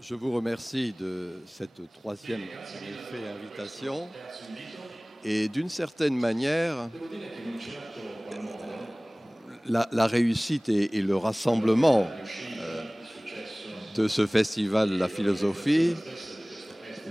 Je, vous remercie de cette troisième invitation. Et d'une certaine manière, la, réussite et, le rassemblement euh, de ce festival La philosophie,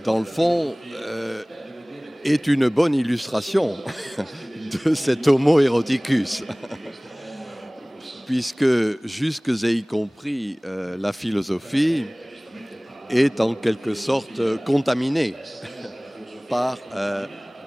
dans le fond, euh, est une bonne illustration de cet homo eroticus. Puisque jusque et y compris euh, la philosophie est en quelque sorte contaminée par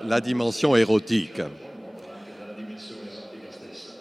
la dimension érotique.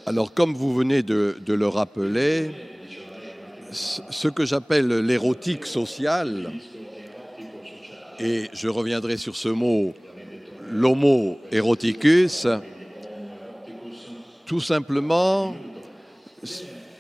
Alors, comme vous venez de, le rappeler, ce que j'appelle l'érotique sociale, et je reviendrai sur ce mot, l'homo eroticus, tout simplement,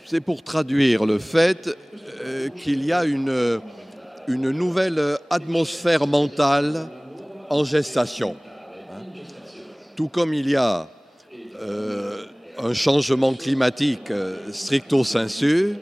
c'est pour traduire le fait euh, qu'il y a une, une nouvelle atmosphère mentale en gestation. Tout comme il y a euh, un changement climatique euh, stricto sensu,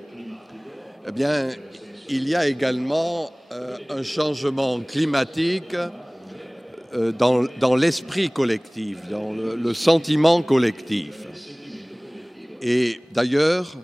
eh bien, il y a également euh, un changement climatique dans, l'esprit collectif, dans le, sentiment collectif. Et d'ailleurs,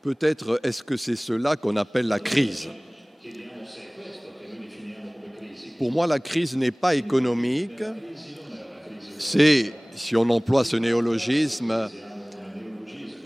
peut-être est-ce que c'est cela qu'on appelle la crise. Pour moi, la crise n'est pas économique, c'est, si on emploie ce néologisme,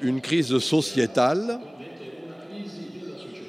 une crise sociétale,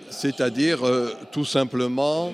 c'est-à-dire euh, tout simplement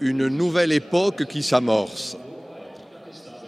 une nouvelle époque qui s'amorce.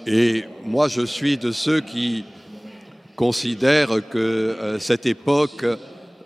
Et moi, je suis de ceux qui considèrent que euh, cette époque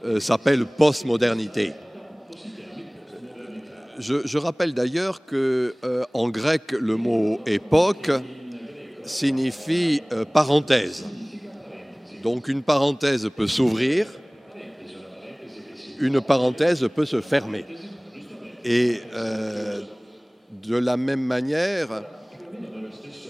euh, s'appelle postmodernité. Je, rappelle d'ailleurs que en grec, le mot époque signifie parenthèse. Donc une parenthèse peut s'ouvrir, une parenthèse peut se fermer. Et euh, de la même manière,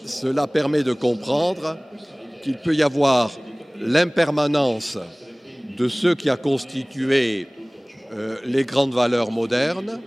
cela permet de comprendre qu'il peut y avoir l'impermanence de ce qui a constitué euh, les grandes valeurs modernes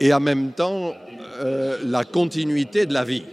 et en même temps euh, la continuité de la vie.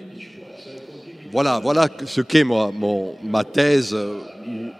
Voilà, voilà ce qu'est ma thèse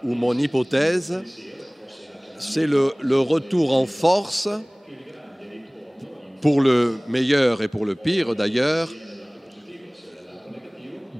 ou, mon hypothèse. C'est le, retour en force, pour le meilleur et pour le pire d'ailleurs,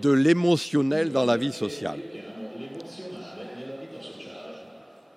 de l'émotionnel dans la vie sociale.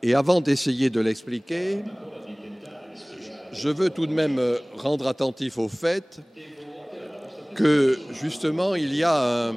Et avant d'essayer de l'expliquer, je veux tout de même rendre attentif au fait que justement il y a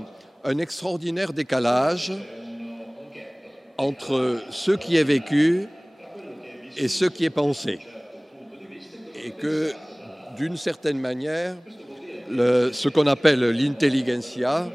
un, extraordinaire décalage entre ce qui est vécu et ce qui est pensé. Et que, d'une certaine manière, ce qu'on appelle l'intelligentsia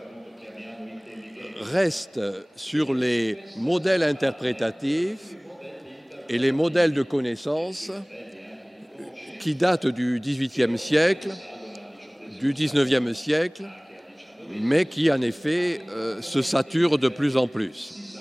reste sur les modèles interprétatifs et les modèles de connaissance qui datent du XVIIIe siècle, du XIXe siècle, mais qui en effet euh, se sature de plus en plus.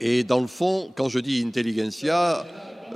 Et dans le fond, quand je dis intelligentsia,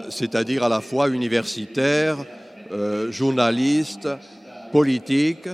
c'est-à-dire à la fois universitaire, euh, journaliste, politique,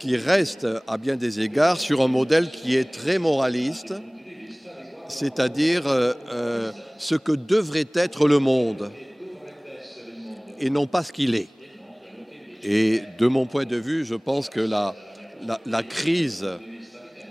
qui reste à bien des égards sur un modèle qui est très moraliste, c'est-à-dire euh, ce que devrait être le monde et non pas ce qu'il est. Et de mon point de vue, je pense que la, la, crise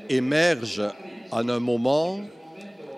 émerge en un moment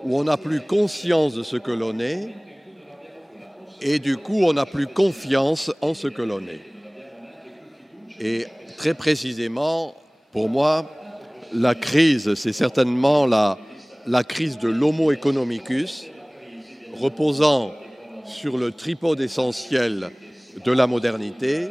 où on n'a plus conscience de ce que l'on est et du coup on n'a plus confiance en ce que l'on est. Et très précisément, pour moi, la crise, c'est certainement la, la crise de l'homo economicus, reposant sur le tripode essentiel de la modernité,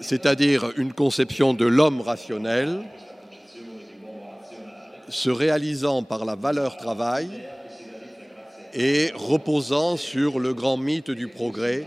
c'est-à-dire une conception de l'homme rationnel, se réalisant par la valeur travail et reposant sur le grand mythe du progrès.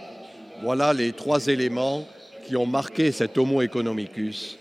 Voilà les trois éléments qui ont marqué cet homo economicus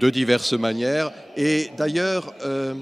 de diverses manières, et d'ailleurs euh,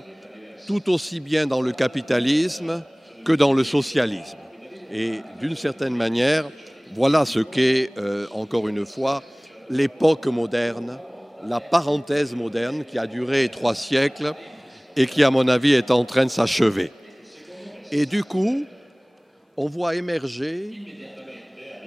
tout aussi bien dans le capitalisme que dans le socialisme. Et d'une certaine manière, Voilà ce qu'est, euh, encore une fois, l'époque moderne, la parenthèse moderne qui a duré trois siècles et qui, à mon avis, est en train de s'achever. Et du coup, on voit émerger,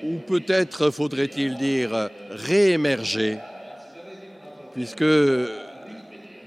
ou peut-être faudrait-il dire réémerger, puisque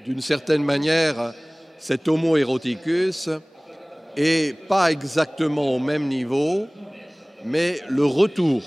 d'une certaine manière, cet homo eroticus est pas exactement au même niveau, mais le retour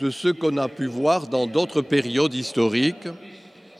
de ce qu'on a pu voir dans d'autres périodes historiques,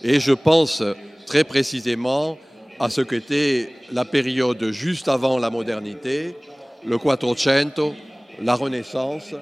et je pense très précisément à ce qu'était la période juste avant la modernité, le Quattrocento, la Renaissance,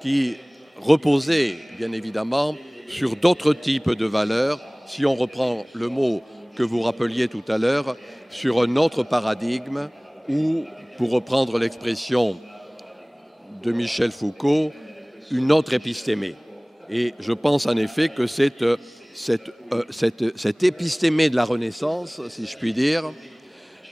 qui reposait bien évidemment sur d'autres types de valeurs, si on reprend le mot que vous rappeliez tout à l'heure, sur un autre paradigme, ou, pour reprendre l'expression de Michel Foucault, une autre épistémée. Et je pense en effet que cette, cette, euh, cette, cette épistémée de la Renaissance, si je puis dire,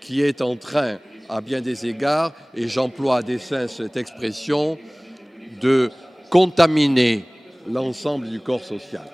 qui est en train, à bien des égards, et j'emploie à dessein cette expression, de contaminer l'ensemble du corps social.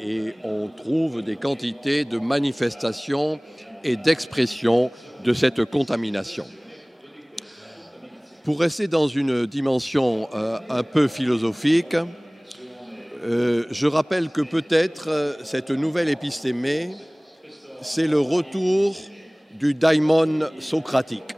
Et on trouve des quantités de manifestations et d'expressions de cette contamination. Pour rester dans une dimension euh, un peu philosophique, euh, je rappelle que peut-être euh, cette nouvelle épistémée, c'est le retour du daimon socratique,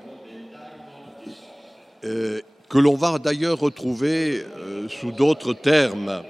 que l'on va d'ailleurs retrouver sous d'autres termes.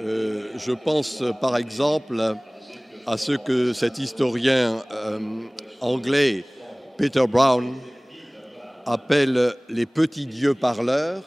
je pense par exemple à ce que cet historien anglais, Peter Brown, appelle les petits dieux parleurs,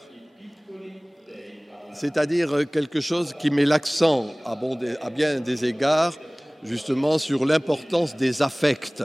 c'est-à-dire quelque chose qui met l'accent à, bien des égards justement sur l'importance des affects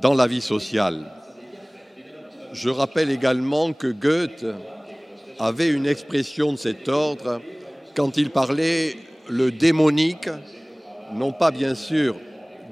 dans la vie sociale. Je rappelle également que Goethe avait une expression de cet ordre quand il parlait le démonique, non pas bien sûr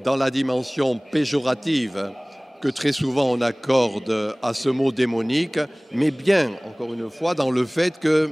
dans la dimension péjorative, que très souvent on accorde à ce mot démonique, mais bien, encore une fois, dans le fait que,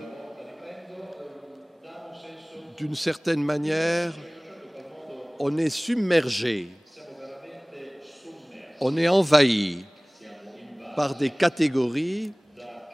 d'une certaine manière, on est submergé, on est envahi par des catégories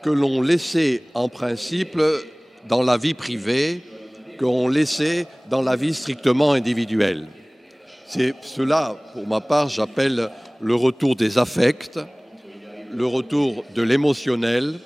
que l'on laissait en principe dans la vie privée, que l'on laissait dans la vie strictement individuelle. C'est cela, pour ma part, j'appelle le retour des affects, le retour de l'émotionnel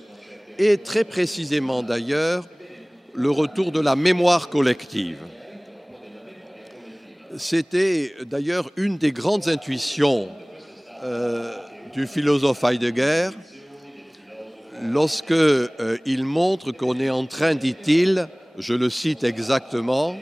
et très précisément d'ailleurs le retour de la mémoire collective. C'était d'ailleurs une des grandes intuitions euh, du philosophe Heidegger lorsque euh, il montre qu'on est en train, dit-il, je le cite exactement,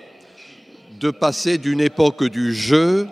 de passer d'une époque du jeu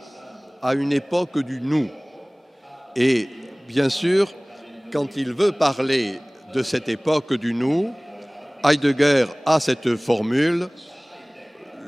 à une époque du nous. Et bien sûr, quand il veut parler de cette époque du nous, Heidegger a cette formule,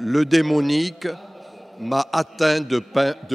le démonique m'a atteint de,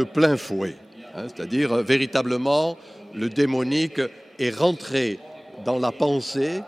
plein fouet. Hein, c'est-à-dire, véritablement, le démonique est rentré dans la pensée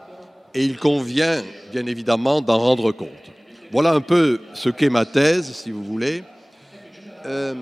et il convient, bien évidemment, d'en rendre compte. Voilà un peu ce qu'est ma thèse, si vous voulez. Euh,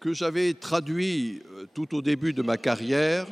que j'avais traduit euh, tout au début de ma carrière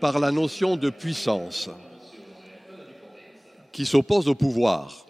par la notion de puissance qui s'oppose au pouvoir.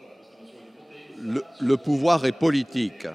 Le, pouvoir est politique.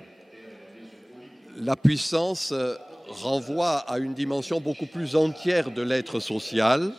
La puissance euh, renvoie à une dimension beaucoup plus entière de l'être social.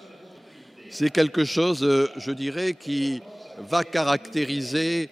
C'est quelque chose, euh, je dirais, qui va caractériser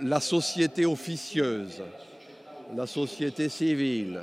la société officieuse, la société civile,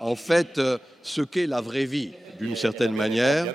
en fait, euh, ce qu'est la vraie vie, d'une certaine manière.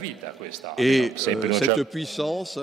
Et euh, cette puissance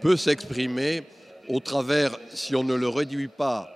peut s'exprimer au travers, si on ne le réduit pas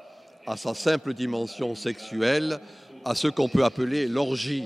à sa simple dimension sexuelle, à ce qu'on peut appeler l'orgie,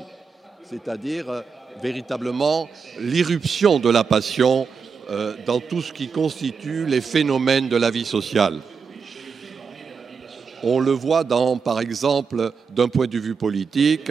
c'est-à-dire véritablement l'irruption de la passion dans tout ce qui constitue les phénomènes de la vie sociale. On le voit dans, par exemple, d'un point de vue politique,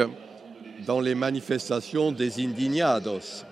dans les manifestations des indignados.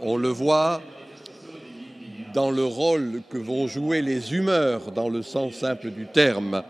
On le voit dans le rôle que vont jouer les humeurs, dans le sens simple du terme,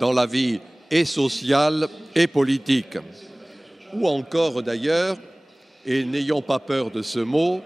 dans la vie et sociale et politique. Ou encore d'ailleurs, et n'ayons pas peur de ce mot,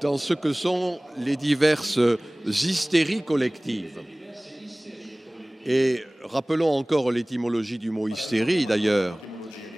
dans ce que sont les diverses hystéries collectives. Et rappelons encore l'étymologie du mot hystérie d'ailleurs.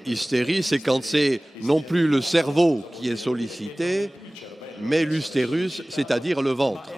Hystérie, c'est quand c'est non plus le cerveau qui est sollicité, mais l'ustérus, c'est-à-dire le ventre.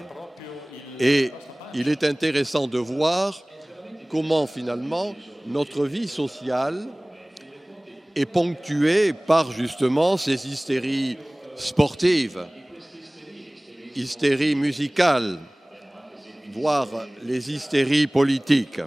Et il est intéressant de voir comment finalement notre vie sociale est ponctuée par justement ces hystéries sportives, hystéries musicales, voire les hystéries politiques.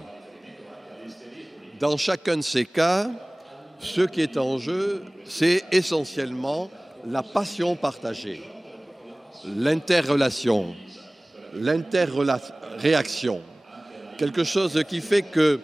Dans chacun de ces cas, ce qui est en jeu, c'est essentiellement la passion partagée, l'interrelation, l'interréaction. Quelque chose qui fait que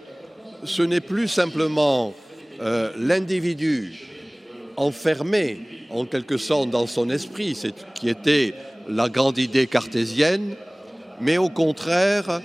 ce n'est plus simplement euh, l'individu enfermé en quelque sorte dans son esprit, c'est qui était la grande idée cartésienne, mais au contraire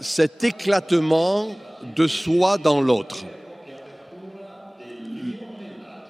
cet éclatement de soi dans l'autre.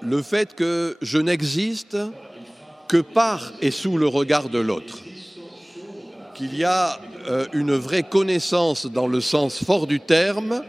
Le fait que je n'existe que par et sous le regard de l'autre. Qu'il y a euh, une vraie connaissance dans le sens fort du terme,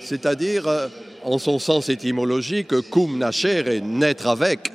c'est-à-dire euh, en son sens étymologique, cum nascere, naître avec.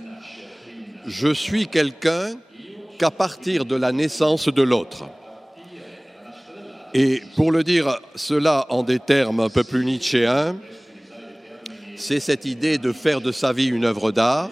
Je suis quelqu'un qu'à partir de la naissance de l'autre. Et pour le dire cela en des termes un peu plus nietzschéens, c'est cette idée de faire de sa vie une œuvre d'art.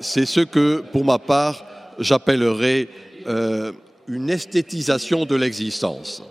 C'est ce que, pour ma part, j'appellerais euh, une esthétisation de l'existence.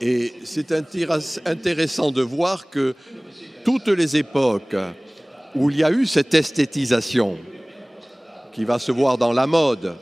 Et c'est intéressant de voir que toutes les époques où il y a eu cette esthétisation, qui va se voir dans la mode,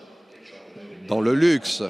dans le luxe,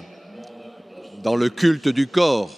dans le culte du corps,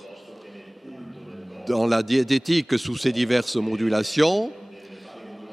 dans la diététique sous ses diverses modulations,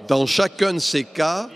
dans chacun de ces cas,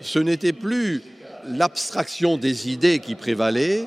ce n'était plus l'abstraction des idées qui prévalait,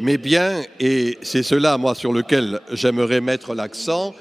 mais bien, et c'est cela, moi, sur lequel j'aimerais mettre l'accent,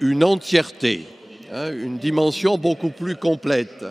une entièreté, hein, une dimension beaucoup plus complète,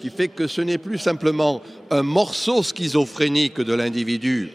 qui fait que ce n'est plus simplement un morceau schizophrénique de l'individu,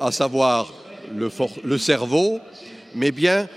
à savoir le, cerveau, mais bien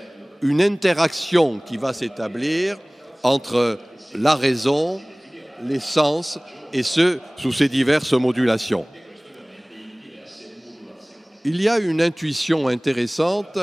une interaction qui va s'établir entre la raison, les sens, et ce, sous ces diverses modulations. Il y a une intuition intéressante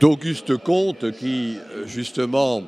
d'Auguste Comte qui, justement,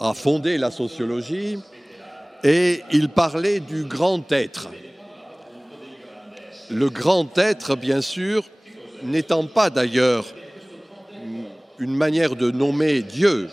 a fondé la sociologie, et il parlait du grand être. Le grand être, bien sûr, n'étant pas d'ailleurs une manière de nommer Dieu,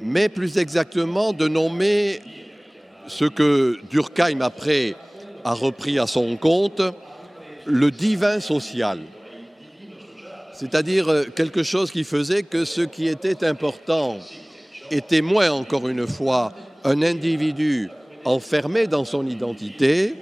mais plus exactement de nommer ce que Durkheim après a repris à son compte, le divin social. C'est-à-dire quelque chose qui faisait que ce qui était important était moins, encore une fois, un individu enfermé dans son identité,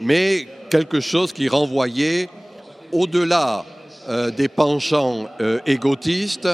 mais quelque chose qui renvoyait au-delà euh, des penchants euh, égotistes,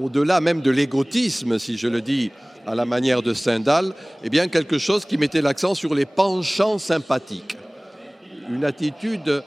au-delà même de l'égotisme, si je le dis à la manière de Stendhal, eh bien quelque chose qui mettait l'accent sur les penchants sympathiques. Une attitude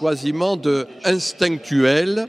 quasiment instinctuelle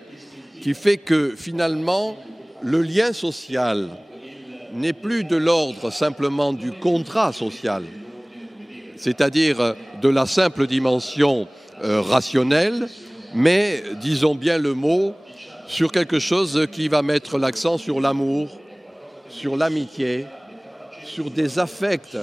qui fait que finalement le lien social n'est plus de l'ordre simplement du contrat social, c'est-à-dire de la simple dimension euh, rationnel, mais disons bien le mot sur quelque chose qui va mettre l'accent sur l'amour, sur l'amitié, sur des affects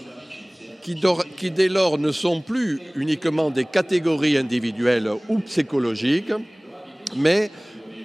qui, qui, dès lors ne sont plus uniquement des catégories individuelles ou psychologiques, mais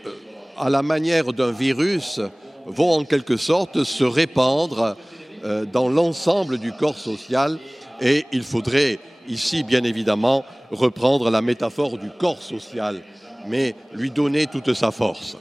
euh, à la manière d'un virus vont en quelque sorte se répandre euh, dans l'ensemble du corps social et il faudrait ici, bien évidemment, reprendre la métaphore du corps social, mais lui donner toute sa force.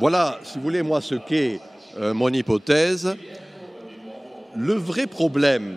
Voilà, si vous voulez, moi, ce qu'est euh, mon hypothèse. Le vrai problème,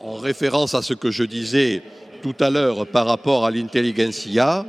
en référence à ce que je disais tout à l'heure par rapport à l'intelligentsia,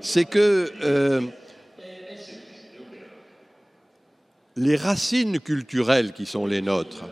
c'est que euh, les racines culturelles qui sont les nôtres,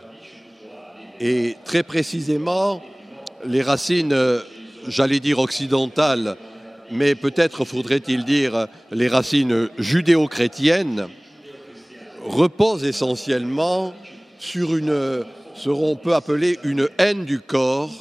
et très précisément les racines, euh, j'allais dire occidentales, mais peut-être faudrait-il dire les racines judéo-chrétiennes, reposent essentiellement sur une, qu'on peut appeler une haine du corps,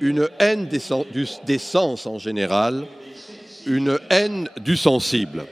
une haine des, sens en général, une haine du sensible.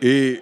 Et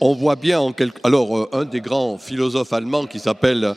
on voit bien en quelque... Alors, euh, un des grands philosophes allemands qui s'appelle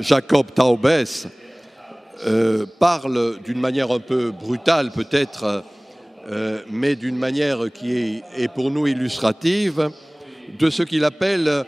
Jacob Taubes euh, parle d'une manière un peu brutale peut-être, euh, mais d'une manière qui est, pour nous illustrative, de ce qu'il appelle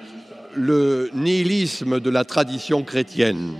le nihilisme de la tradition chrétienne.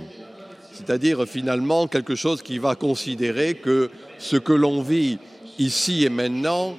C'est-à-dire finalement quelque chose qui va considérer que ce que l'on vit ici et maintenant,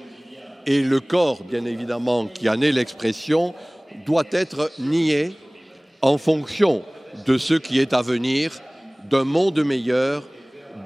et le corps, bien évidemment, qui en est l'expression, doit être nié en fonction de ce qui est à venir, d'un monde meilleur,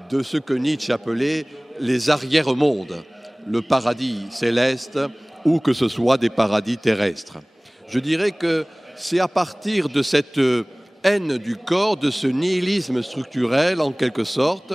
de ce que Nietzsche appelait les arrière-mondes, le paradis céleste ou que ce soit des paradis terrestres. Je dirais que c'est à partir de cette haine du corps, de ce nihilisme structurel en quelque sorte,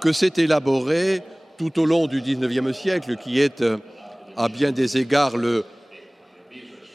que s'est élaboré tout au long du XIXe siècle, qui est euh, à bien des égards le,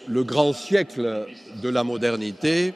le grand siècle de la modernité,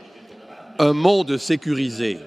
un monde sécurisé,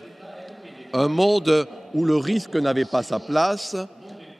un monde où le risque n'avait pas sa place,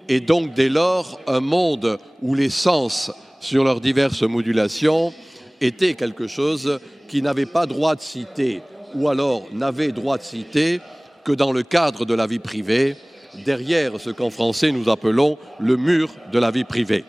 et donc dès lors un monde où les sens, sur leurs diverses modulations, étaient quelque chose qui n'avait pas droit de citer, ou alors n'avait droit de citer que dans le cadre de la vie privée, derrière ce qu'en français nous appelons le mur de la vie privée.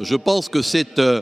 Je pense que c'est euh,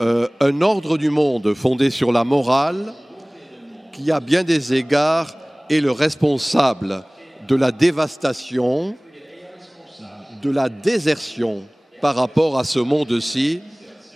euh, un ordre du monde fondé sur la morale qui, à bien des égards, est le responsable de la dévastation, de la désertion par rapport à ce monde-ci,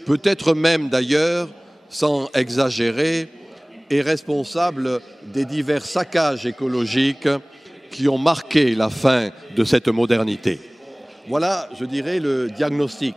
peut-être même d'ailleurs, sans exagérer, est responsable des divers saccages écologiques qui ont marqué la fin de cette modernité. Voilà, je dirais, le diagnostic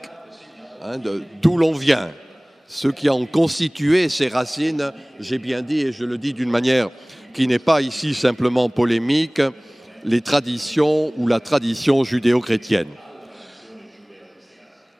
hein, d'où l'on vient, ce qui ont constitué ces racines, j'ai bien dit, et je le dis d'une manière qui n'est pas ici simplement polémique, les traditions ou la tradition judéo-chrétienne.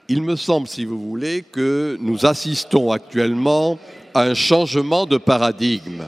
Il me semble, si vous voulez, que nous assistons actuellement à un changement de paradigme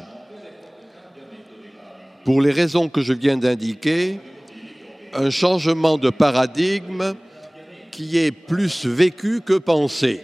pour les raisons que je viens d'indiquer, un changement de paradigme qui est plus vécu que pensé.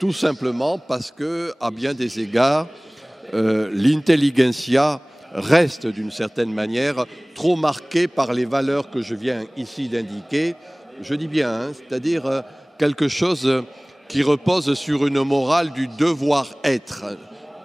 Tout simplement parce que, à bien des égards, euh, l'intelligentsia reste d'une certaine manière trop marquée par les valeurs que je viens ici d'indiquer. Je dis bien, hein, c'est-à-dire euh, quelque chose qui repose sur une morale du devoir être,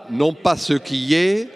non pas ce qui est,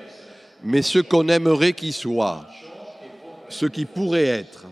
mais ce qu'on aimerait qu'il soit, ce qui pourrait être,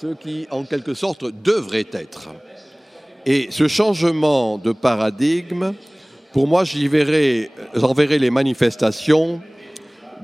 ce qui en quelque sorte devrait être. Et ce changement de paradigme, pour moi, j'y verrai, j'en verrai les manifestations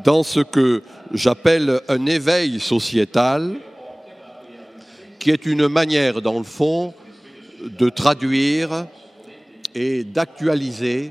dans ce que j'appelle un éveil sociétal, qui est une manière, dans le fond, de traduire et d'actualiser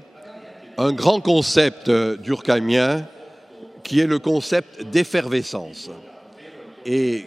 un grand concept durkheimien qui est le concept d'effervescence. Et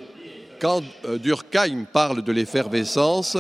quand euh, Durkheim parle de l'effervescence,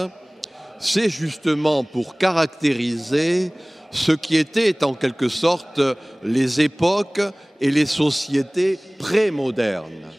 c'est justement pour caractériser ce qui était en quelque sorte les époques et les sociétés pré-modernes.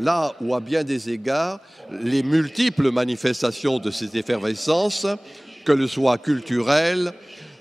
Là où, à bien des égards, les multiples manifestations de ces effervescences, que le soit culturelles,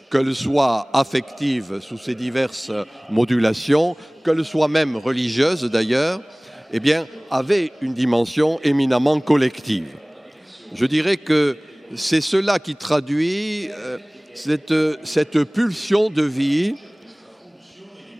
qu'elle soit affective sous ses diverses modulations, qu'elle soit même religieuse d'ailleurs, eh bien, avait une dimension éminemment collective. Je dirais que c'est cela qui traduit euh, cette, cette pulsion de vie,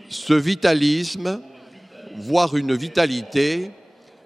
ce vitalisme, voire une vitalité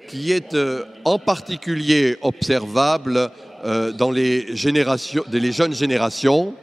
qui est euh, en particulier observable euh, dans les, jeunes générations,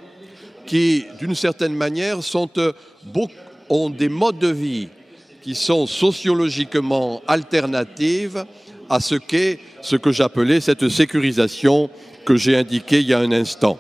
qui, d'une certaine manière, euh, ont des modes de vie qui sont sociologiquement alternatifs à ce qu'est ce que j'appelais cette sécurisation que j'ai indiquée il y a un instant.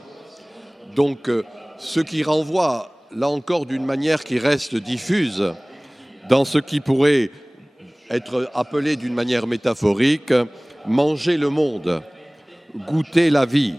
Donc, ce qui renvoie, là encore, d'une manière qui reste diffuse, dans ce qui pourrait être appelé d'une manière métaphorique, manger le monde, goûter la vie,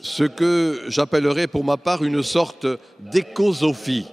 ce que j'appellerais pour ma part une sorte d'écosophie.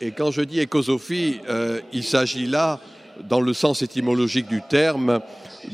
Et quand je dis écosophie, euh, il s'agit là, dans le sens étymologique du terme,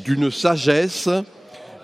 d'une sagesse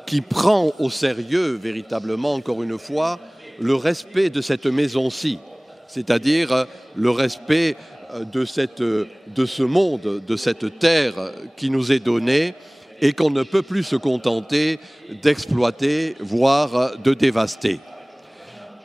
qui prend au sérieux, véritablement, encore une fois, le respect de cette maison-ci, c'est-à-dire le respect de, cette, de ce monde, de cette terre qui nous est donnée et qu'on ne peut plus se contenter d'exploiter, voire de dévaster.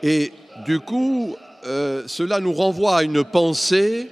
Et du coup, euh, cela nous renvoie à une pensée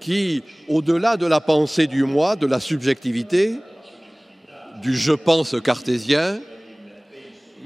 qui, au-delà de la pensée du moi, de la subjectivité, du je pense cartésien,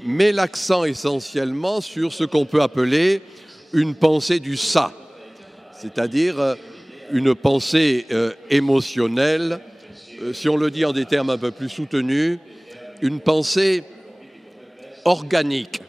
met l'accent essentiellement sur ce qu'on peut appeler une pensée du ça, c'est-à-dire euh, une pensée euh, émotionnelle, euh, si on le dit en des termes un peu plus soutenus, une pensée organique,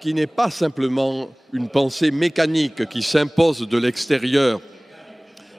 qui n'est pas simplement une pensée mécanique qui s'impose de l'extérieur,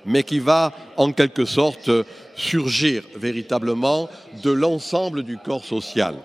mais qui va en quelque sorte surgir véritablement de l'ensemble du corps social.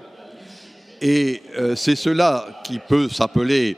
Et c'est cela qui peut s'appeler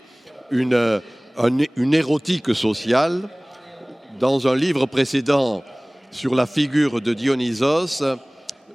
une une érotique sociale. Dans un livre précédent sur la figure de Dionysos,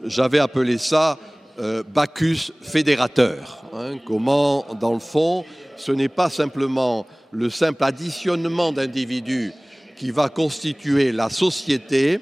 j'avais appelé ça euh, Bacchus fédérateur. Hein. comment, dans le fond, ce n'est pas simplement le simple additionnement d'individus qui va constituer la société,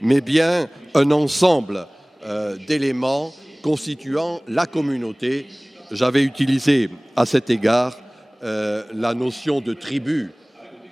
mais bien un ensemble euh, d'éléments constituant la communauté. J'avais utilisé à cet égard euh, la notion de tribu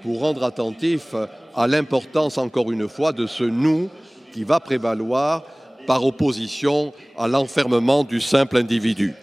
pour rendre attentif à l'importance, encore une fois, de ce nous qui va prévaloir par opposition à l'enfermement du simple individu.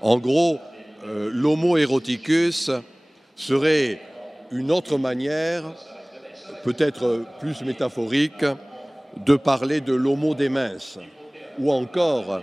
En gros, euh, l'homo eroticus serait une autre manière, peut-être plus métaphorique, de parler de l'homo des minces, ou encore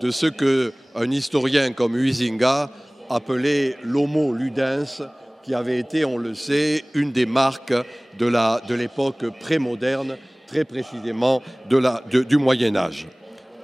de ce qu'un historien comme Huizinga appelé l'homo ludens, qui avait été, on le sait, une des marques de l'époque prémoderne, très précisément du Moyen Âge.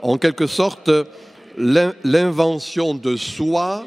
En quelque sorte, l'invention de soi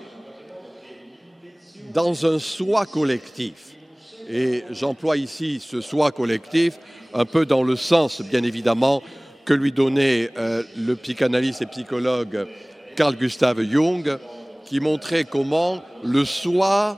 dans un soi collectif. Et j'emploie ici ce soi collectif un peu dans le sens, bien évidemment, que lui donnait euh, le psychanalyste et psychologue Carl Gustav Jung, qui montrait comment le soi,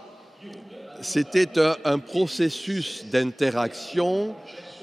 c'était un, processus d'interaction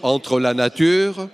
entre la nature,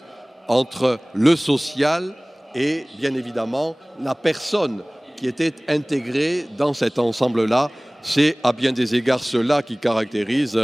entre le social et bien évidemment la personne qui était intégrée dans cet ensemble-là. C'est à bien des égards cela qui caractérise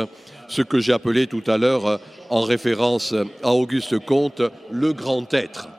ce que j'ai appelé tout à l'heure en référence à Auguste Comte le grand être.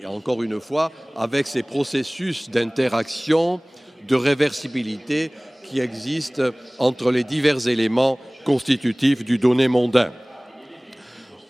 Et encore une fois, avec ces processus d'interaction de réversibilité qui existe entre les divers éléments constitutifs du donné mondain.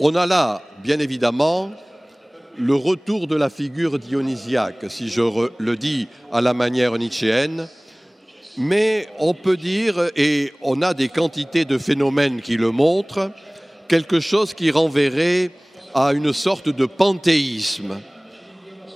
On a là, bien évidemment, le retour de la figure dionysiaque, si je le dis à la manière nietzschéenne, mais on peut dire, et on a des quantités de phénomènes qui le montrent, quelque chose qui renverrait à une sorte de panthéisme,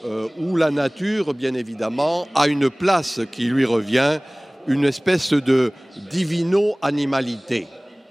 euh, où la nature, bien évidemment, a une place qui lui revient, une espèce de divino-animalité.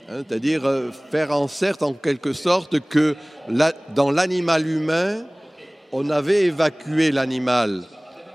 Hein, c'est-à-dire euh, faire en sorte, en quelque sorte, que dans l'animal humain, on avait évacué l'animal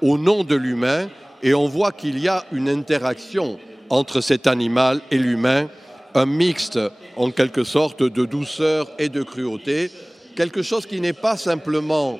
au nom de l'humain, et on voit qu'il y a une interaction entre cet animal et l'humain, un mixte en quelque sorte de douceur et de cruauté, quelque chose qui n'est pas simplement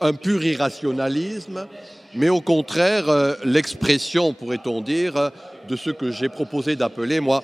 un pur irrationalisme, mais au contraire euh, l'expression, pourrait-on dire, de ce que j'ai proposé d'appeler, moi,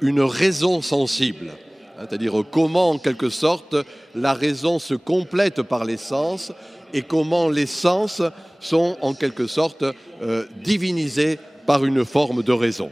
une raison sensible. Hein, c'est-à-dire comment, en quelque sorte, la raison se complète par les sens et comment les sens sont, en quelque sorte, euh, divinisés par une forme de raison.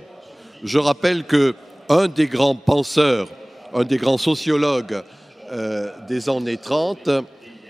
Je rappelle que un des grands penseurs, un des grands sociologues euh, des années 30,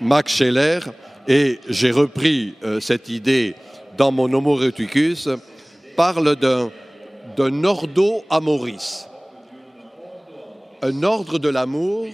Max Scheller, et j'ai repris euh, cette idée dans mon Homo eroticus, parle d'un ordo amoris, un ordre de l'amour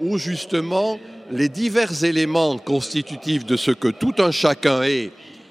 où justement les divers éléments constitutifs de ce que tout un chacun est,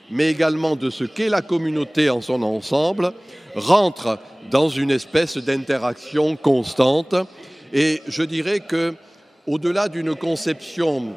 mais également de ce qu'est la communauté en son ensemble, rentrent dans une espèce d'interaction constante. Et je dirais que, au-delà d'une conception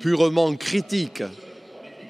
purement critique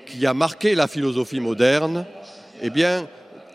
qui a marqué la philosophie moderne, eh bien,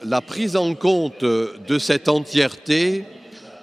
la prise en compte de cette entièreté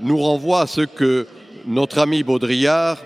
nous renvoie à ce que notre ami Baudrillard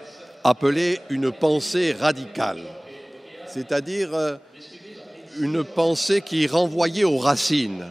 appelait une pensée radicale, c'est-à-dire euh, une pensée qui renvoyait aux racines,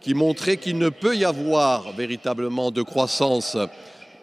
qui montrait qu'il ne peut y avoir véritablement de croissance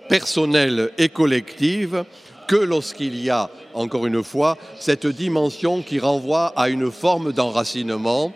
personnelle et collective que lorsqu'il y a, encore une fois, cette dimension qui renvoie à une forme d'enracinement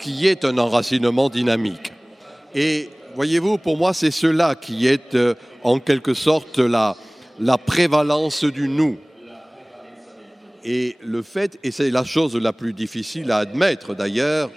qui est un enracinement dynamique. Et voyez-vous, pour moi, c'est cela qui est euh, en quelque sorte la, la prévalence du nous. Et le fait, et c'est la chose la plus difficile à admettre d'ailleurs,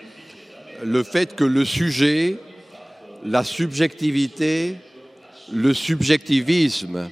le fait que le sujet, la subjectivité, le subjectivisme,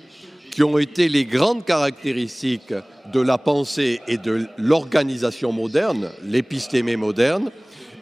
qui ont été les grandes caractéristiques de la pensée et de l'organisation moderne, l'épistémé moderne,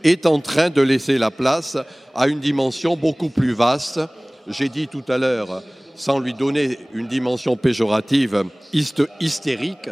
est en train de laisser la place à une dimension beaucoup plus vaste. J'ai dit tout à l'heure, sans lui donner une dimension péjorative, hystérique,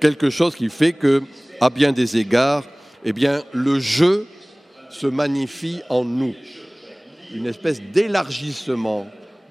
quelque chose qui fait que, à bien des égards, eh bien, le jeu se magnifie en nous, une espèce d'élargissement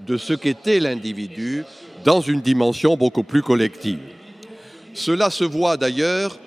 de ce qu'était l'individu dans une dimension beaucoup plus collective. Cela se voit d'ailleurs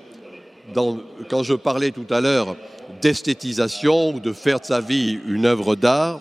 quand je parlais tout à l'heure d'esthétisation ou de faire de sa vie une œuvre d'art,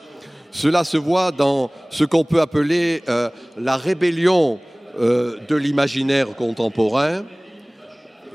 cela se voit dans ce qu'on peut appeler euh, la rébellion euh, de l'imaginaire contemporain,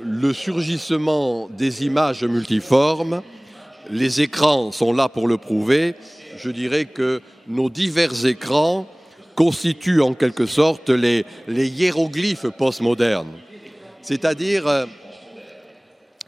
le surgissement des images multiformes. Les écrans sont là pour le prouver. Je dirais que nos divers écrans constituent en quelque sorte les, hiéroglyphes postmodernes, c'est-à-dire euh,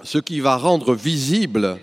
ce qui va rendre visible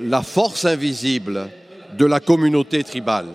la force invisible de la communauté tribale.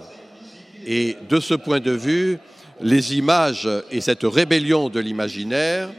Et de ce point de vue, les images et cette rébellion de l'imaginaire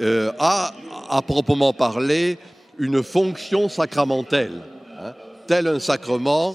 euh, a, à proprement parler, une fonction sacramentelle. Hein. Tel un sacrement,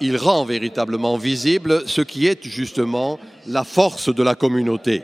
il rend véritablement visible ce qui est justement la force de la communauté.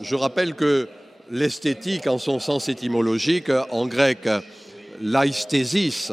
Je rappelle que l'esthétique, en son sens étymologique, en grec, l'aisthésis,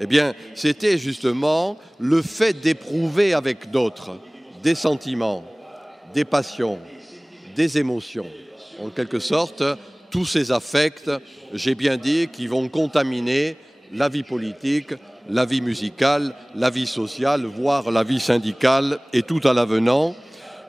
eh bien, c'était justement le fait d'éprouver avec d'autres des sentiments, des passions, des émotions. En quelque sorte, tous ces affects, j'ai bien dit, qui vont contaminer la vie politique, la vie musicale, la vie sociale, voire la vie syndicale et tout à l'avenant.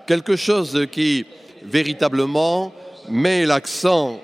Quelque chose qui véritablement met l'accent,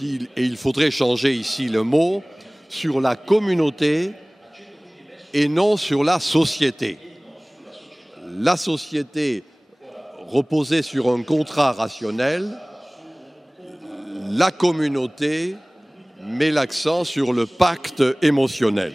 et il faudrait changer ici le mot, sur la communauté et non sur la société. La société reposait sur un contrat rationnel, la communauté met l'accent sur le pacte émotionnel.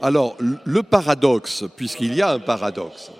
Alors, le paradoxe, puisqu'il y a un paradoxe,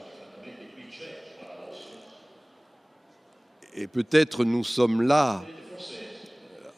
et peut-être nous sommes là,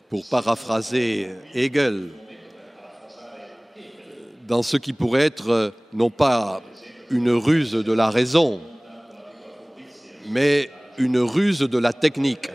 pour paraphraser Hegel, dans ce qui pourrait être non pas une ruse de la raison, mais une ruse de la technique.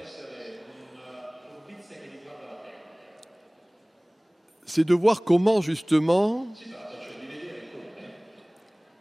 C'est de voir comment justement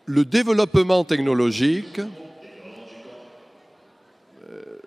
le développement technologique, euh,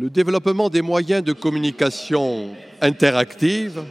le développement des moyens de communication interactive,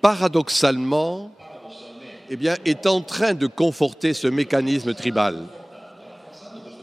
paradoxalement, eh est en train de conforter ce mécanisme tribal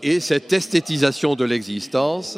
et cette esthétisation de l'existence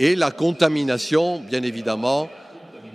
et la contamination, bien évidemment,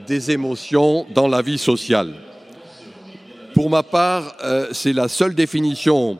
des émotions dans la vie sociale. Pour ma part, euh, c'est la seule définition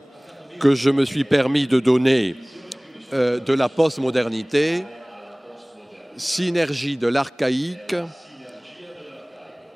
que je me suis permis de donner euh, de la postmodernité, synergie de l'archaïque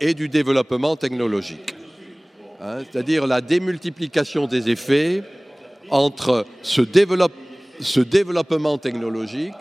et du développement technologique. Hein, c'est-à-dire la démultiplication des effets entre ce, développement technologique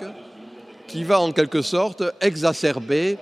qui va en quelque sorte exacerber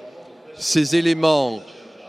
ces éléments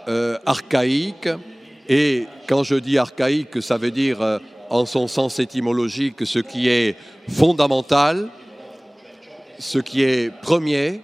euh, archaïques. Et quand je dis archaïque, ça veut dire euh, en son sens étymologique ce qui est fondamental, ce qui est premier,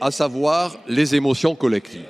à savoir les émotions collectives.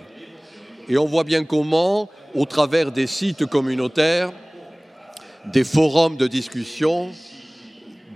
Et on voit bien comment, au travers des sites communautaires, des forums de discussion,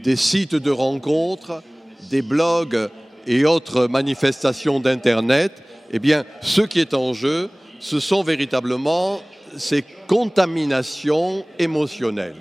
des sites de rencontres, des blogs et autres manifestations d'Internet, eh bien, ce qui est en jeu, ce sont véritablement ces contaminations émotionnelles.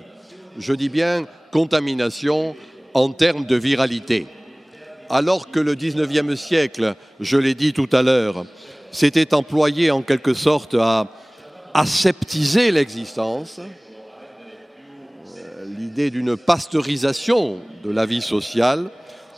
Je dis bien contamination en termes de viralité. Alors que le 19e siècle, je l'ai dit tout à l'heure, s'était employé en quelque sorte à aseptiser l'existence, euh, l'idée d'une pasteurisation de la vie sociale,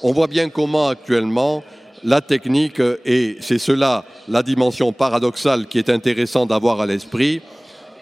on voit bien comment actuellement la technique, et c'est cela la dimension paradoxale qui est intéressante d'avoir à l'esprit,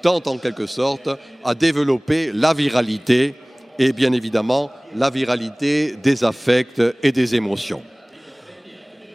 tente en quelque sorte à développer la viralité et bien évidemment la viralité des affects et des émotions.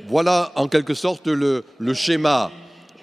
Voilà en quelque sorte le, schéma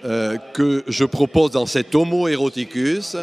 euh, que je propose dans cet Homo eroticus,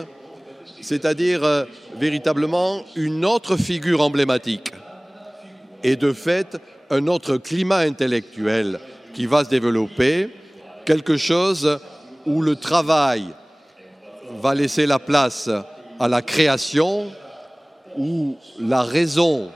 c'est-à-dire euh, véritablement une autre figure emblématique et de fait un autre climat intellectuel qui va se développer, quelque chose où le travail va laisser la place à la création, où la raison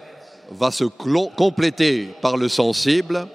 va se compléter par le sensible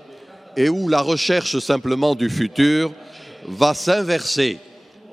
et où la recherche simplement du futur va s'inverser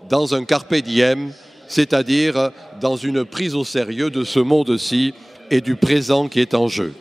dans un carpe diem, c'est-à-dire dans une prise au sérieux de ce monde-ci et du présent qui est en jeu.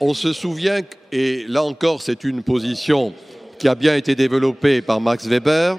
On se souvient, et là encore c'est une position qui a bien été développée par Max Weber,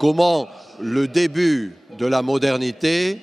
comment le début de la modernité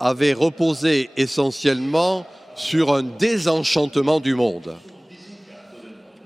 avait reposé essentiellement sur un désenchantement du monde.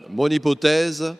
Mon hypothèse,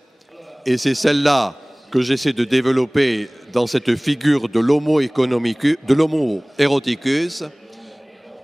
et c'est celle-là que j'essaie de développer dans cette figure de l'homo eroticus,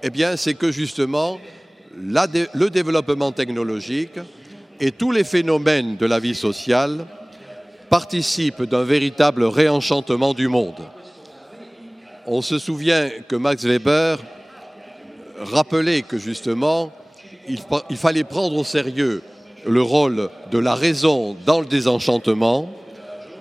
eh c'est que justement, le développement technologique et tous les phénomènes de la vie sociale participent d'un véritable réenchantement du monde. On se souvient que Max Weber rappelait que justement, il, fallait prendre au sérieux le rôle de la raison dans le désenchantement.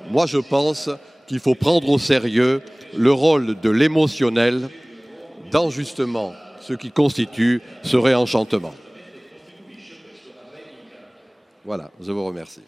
Moi, je pense qu'il faut prendre au sérieux le rôle de l'émotionnel dans justement ce qui constitue ce réenchantement. Voilà, je vous remercie.